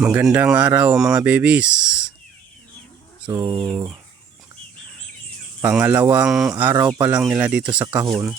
Magandang araw mga babies. So pangalawang araw pa lang nila dito sa kahon.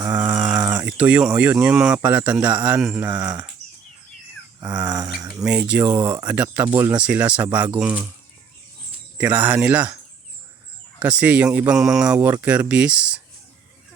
Ah, ito yung oh, yun yung mga palatandaan na ah, medyo adaptable na sila sa bagong tirahan nila. Kasi yung ibang mga worker bees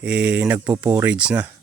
eh nagpo-forage na.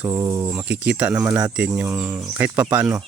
So makikita naman natin yung kahit papano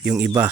yung iba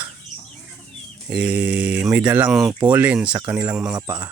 eh may dalang pollen sa kanilang mga paa.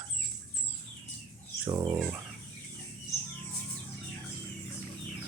So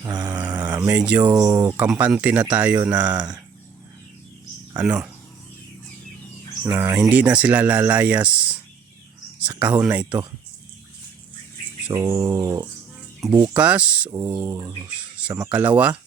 ah, medyo kampante na tayo na ano na hindi na sila lalayas sa kahon na ito. So bukas o sa makalawa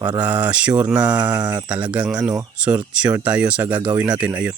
para sure na talagang ano sure, sure tayo sa gagawin natin. Ayun.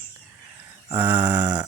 Ah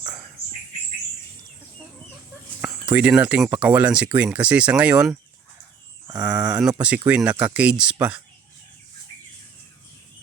pwede nating pakawalan si Queen. Kasi sa ngayon ah, ano pa si Queen? Naka cage pa.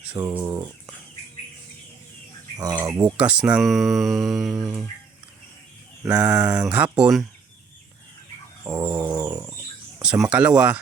So ah, bukas ng ng hapon o sa makalawa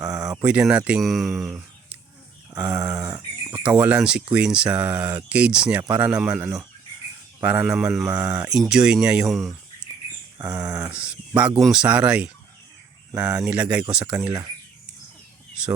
ah, pwede nating ah, pakawalan si Queen sa cage niya para naman ano para naman ma-enjoy niya yung ah, bagong saray na nilagay ko sa kanila. So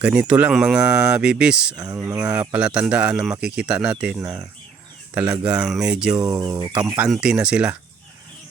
ganito lang mga bibis ang mga palatandaan na makikita natin na talagang medyo kampante na sila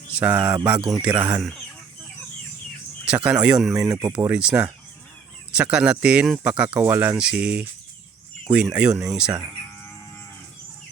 sa bagong tirahan tsaka na, ayun, may nagpo-forage na. Tsaka natin pakakawalan si Queen. Ayun, yung isa.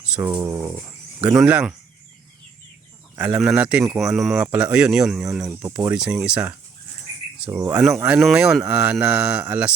So, ganun lang. Alam na natin kung ano mga pala. Ayun, yun, yun, nagpo-forage na yung isa. So, ano, ano ngayon? Ah, na alas,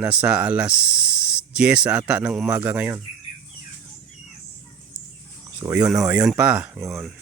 nasa alas 10 ata ng umaga ngayon. So, yun, oh, yun pa. Yun.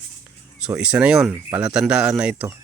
So, isa na yun. Palatandaan na ito.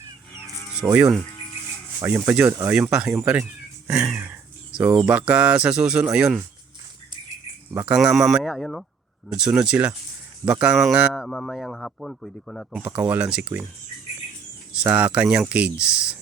So ayun. Ayun pa jud. Ayun pa, ayun pa rin. so baka sa susunod ayun. Baka nga mamaya ayun no. Sunod-sunod sila. Baka nga mamayang hapon pwede ko na tong pakawalan si Queen sa kanyang cage.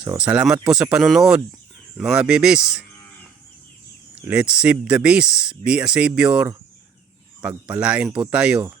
So salamat po sa panonood mga babies. Let's save the bees. Be a savior. Pagpalain po tayo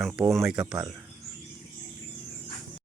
ng poong may kapal.